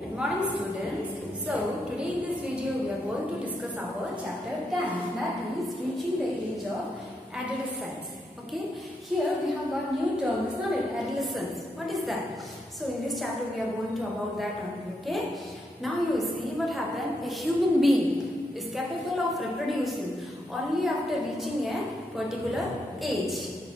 Good morning students. So today in this video we are going to discuss our chapter 10 that is reaching the age of adolescence. Okay. Here we have got new term. It's not adolescence. What is that? So in this chapter we are going to about that only. Okay. Now you see what happened. A human being is capable of reproducing only after reaching a particular age.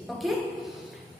Okay.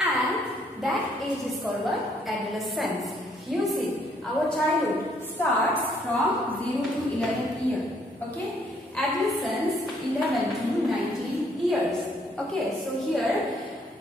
And that age is called what? Adolescence. You see our childhood starts from 0 to 11 year. Okay. Adolescence 11 to 19 years. Okay. So here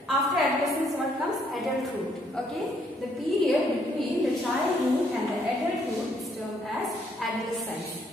after adolescence what comes? Adulthood. Okay. The period between the childhood and the adulthood is termed as adolescence.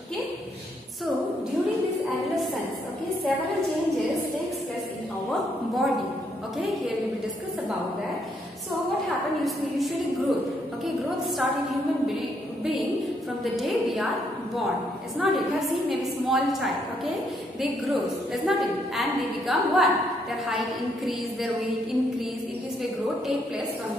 Okay. So during this adolescence, okay, several changes takes place in our body. Okay, here we will discuss about that. So what happens is usually growth. Okay, growth start in human being, being from the day we are born. It's not it. You have seen maybe small child. Okay, they grow. It's not it. And they become what? Their height increase, their weight increase. In this way, growth take place from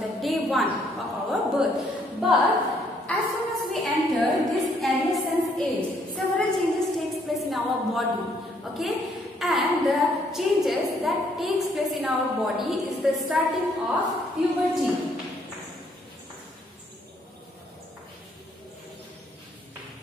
the day one of our birth. But as soon as we enter this adolescence age, several changes takes place in our body. Okay, and the changes that takes place in our body is the starting of puberty.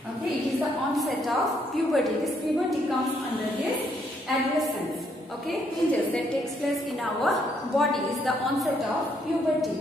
Okay, it is the onset of puberty. This puberty comes under this adolescence. Okay, changes that takes place in our body is the onset of puberty.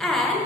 And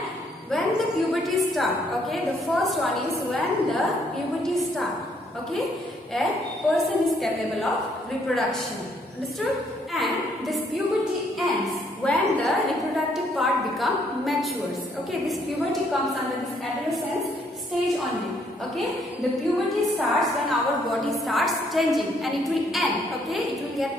when the puberty start, okay, the first one is when the puberty start. Okay, a person is capable of reproduction. Understood? And this puberty ends when the reproductive part become matures. Okay, this puberty comes under this adolescence stage only. Okay, the puberty starts when our body starts changing and it will end. Okay, it will get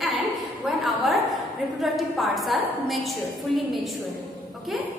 end when our reproductive parts are mature, fully mature. Okay.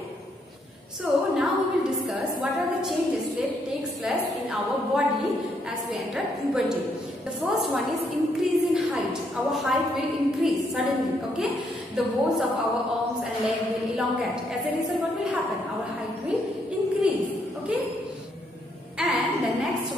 So now we will discuss what are the changes that takes place in our body as we enter puberty. The first one is increase in height. Our height will increase suddenly. Okay. The bones of our arms and legs will elongate. As a result, what will happen? Our height will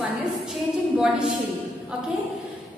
one is changing body shape. Okay.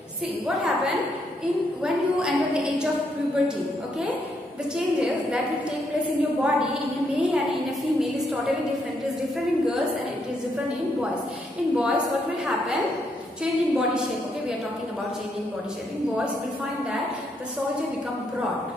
See what happened in when you enter the age of puberty. Okay the changes that will take place in your body in a male and in a female is totally different. It is different in girls and it is different in boys. In boys, what will happen? Changing body shape. Okay, we are talking about changing body shape. In boys, we find that the soldier become broad.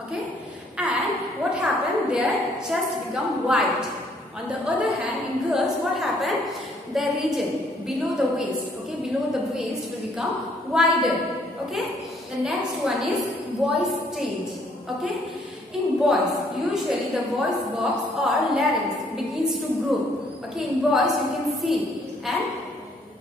Okay, and what happened? Their chest become wide. On the other hand, in girls, what happened? Their region below the waist. Okay, below the waist will become wider. Okay, the next one is voice stage okay? In boys usually the voice box or larynx begins to grow okay? In boys you can see an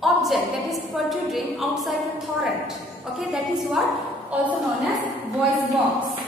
object that is protruding outside the thorax okay? That is what? Also known as voice box.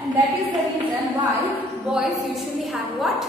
And that is the reason why boys usually have what?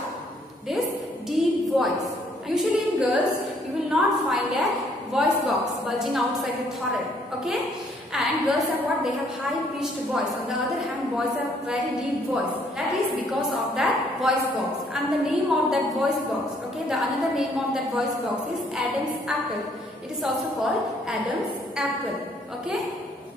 This deep voice usually in girls you will not find a voice box bulging outside the thorax okay? And girls have what they have high pitched voice. On the other hand boys have very deep voice. That is because of that voice box. And the name of that voice box okay? The another name of that voice box is adam's apple. It is also called adam's apple okay?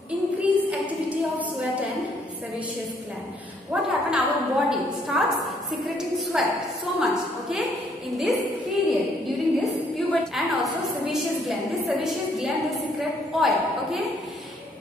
Increased activity of sweat and sebaceous gland what happened our body starts secreting sweat so much okay in this period during this puberty and also sebaceous gland this sebaceous gland will secrete oil okay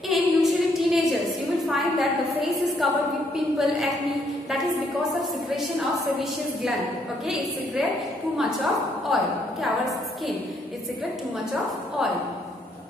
in usually teenagers, you will find that the face is covered with pimple, acne. That is because of secretion of sebaceous gland. Okay, it secretes too much of oil. Okay, our skin, it secretes too much of oil.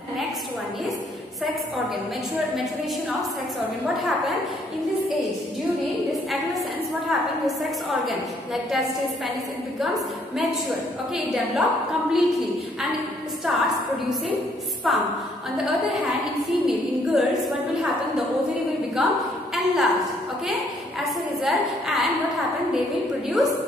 Next one is sex organ, mature, maturation of sex organ. What happened in this age? During this adolescence, what happened? Your sex organ, like testes, penis, it becomes mature. Okay, it develops completely and it starts producing sperm. On the other hand, in female, in girls, what will happen? The ovary will become enlarged. Okay, as a result, and what happened? They will produce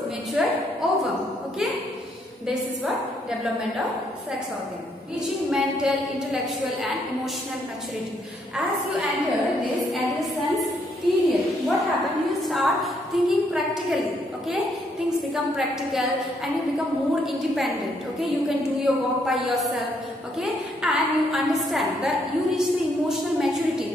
mature ovum. Okay, this is what development of sex organ reaching mental, intellectual and emotional maturity. As you enter this adolescence period, what happens? You start thinking practically, okay? Things become practical and you become more independent okay? You can do your work by yourself okay? And you understand that you reach the emotional maturity.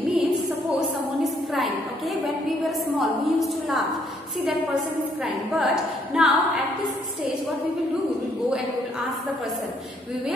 Means suppose someone is crying okay? When we were small we used to laugh. See that person is crying. But now at this stage what we will do? We will go and we will ask the person. We will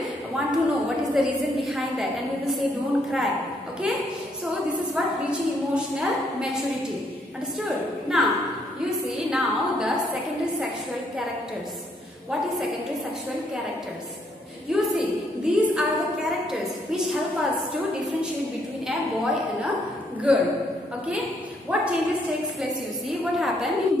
want to know what is the reason behind that and we will say don't cry. Okay? So this is what reaching emotional maturity. Understood? Now you see now the secondary sexual characters. What is secondary sexual characters? You see these are the characters which help us to differentiate between a boy and a girl okay? What changes takes place you see? What happened in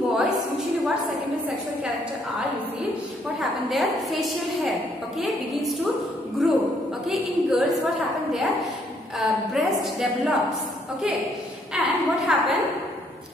boys usually what secondary sexual character are you see? What happened there? Facial hair okay? Begins to grow okay? In girls what happened there? Uh, breast develops okay? And what happened?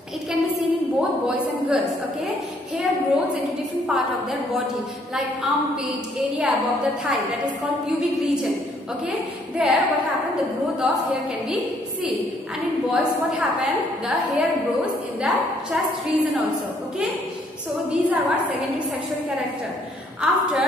It can be seen in both boys and girls okay hair grows into different part of their body like armpit area above the thigh that is called pubic region. Okay? There what happened? The growth of hair can be seen. And in boys what happened? The hair grows in the chest region also. Okay? So these are what secondary sexual character. After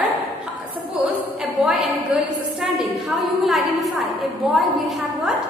suppose a boy and a girl is standing. How you will identify? A boy will have what?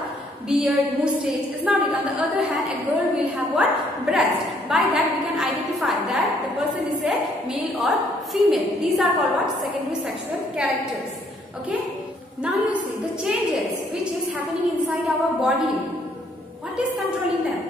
Beard, mustache is not it. On the other hand, a girl will have what? Breast. By that we can identify that the person is a male or female. These are called what? Secondary sexual characters. Okay. Now you see the changes which is happening inside our body. What is controlling them?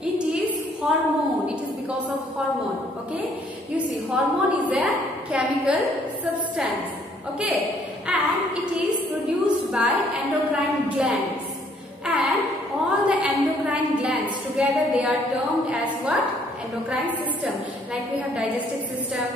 It is hormone. It is because of hormone. Okay. You see hormone is a chemical substance. Okay. And it is produced by endocrine glands and all the endocrine glands together they are termed as what? Endocrine system. Like we have digestive system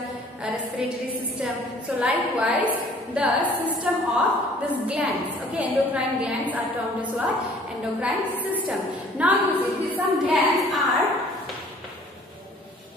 uh, respiratory system. So likewise the system of this glands. Okay endocrine glands are termed as what? Endocrine system. Now you see some glands are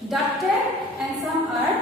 ducted and some are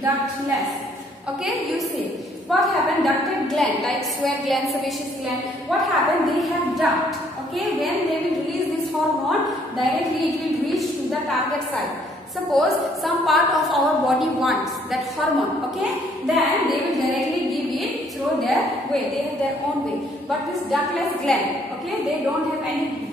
ductless okay you see what happened ducted gland like sweat gland sebaceous gland what happened they have duct okay? When they will release this hormone directly it will reach to the target site. Suppose some part of our body wants that hormone okay? Then they will directly give it through their way they have their own way. But this ductless gland okay they don't have any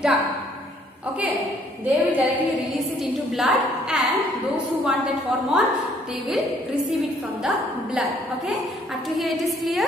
duct okay? They will directly release it into blood and those who want that hormone they will receive it from the blood okay? Up to here it is clear?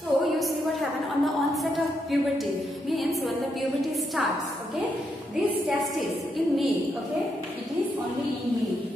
So you see what happened on the onset of puberty. Means when the puberty starts okay? This testis in male okay? It is only in male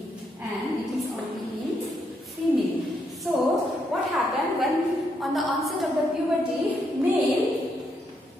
and it is only in female. So what happened when on the onset of the puberty male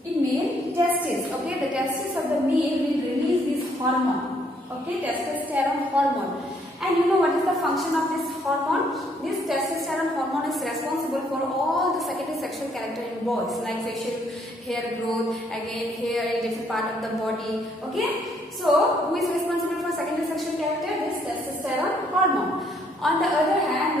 in male testis okay? The testis of the male will release this hormone okay? Testosterone hormone and you know what is the function of this hormone? This testosterone hormone is responsible for all the secondary sexual character in boys like facial hair growth again hair in different part of the body okay? So who is responsible for secondary sexual character? This testosterone hormone. On the other hand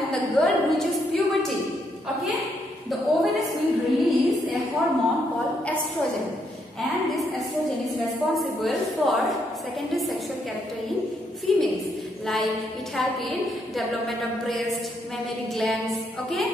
when the girl reaches puberty okay the ovaries will release a hormone called estrogen. And this estrogen is responsible for secondary sexual character in females like it help in development of breast mammary glands okay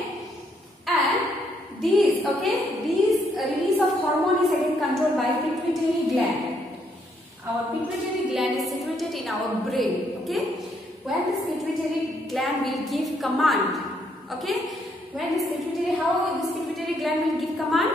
and these okay these release of hormone is again controlled by pituitary gland our pituitary gland is situated in our brain okay when this pituitary gland will give command okay when this pituitary, how this pituitary gland will give command?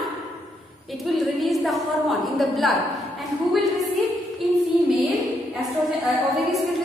It will release the hormone in the blood. And who will receive? In female, estrogen, uh, ovaries will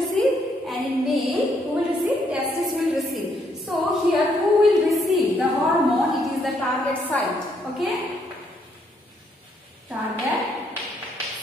male, who will receive? Testis will receive. So here, who will receive the hormone? It is the target site. Okay? Target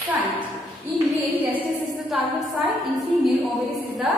site. In male, testis is the target site. In female, ovaries is the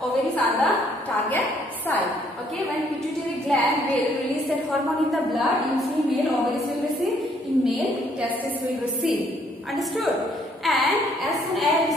ovaries are the target site. Okay, when pituitary gland will release that hormone in the blood, in female ovaries will receive, in male testis will receive. Understood? And as soon as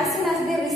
as soon as they receive,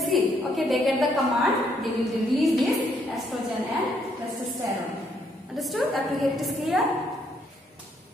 okay, they get the command, they will release this estrogen and testosterone. Understood? To here it is clear?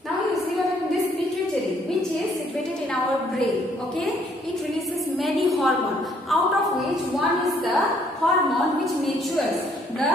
Now you see what this pituitary, which is situated in our brain, okay? It releases many hormones. out of which one is the hormone which matures the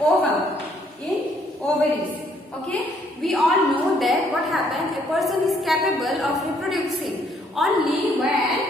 ovum in ovaries. Okay, we all know that what happens, a person is capable of reproducing only when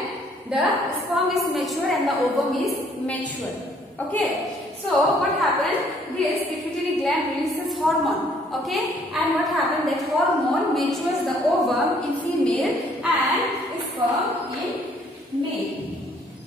the sperm is mature and the ovum is mature. Okay, so what happens, this pituitary gland releases hormone. Okay, and what happens, that hormone matures the ovum in female and sperm in male.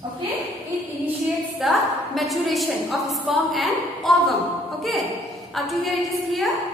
Okay, it initiates the maturation of sperm and ovum. Okay, up to here it is clear?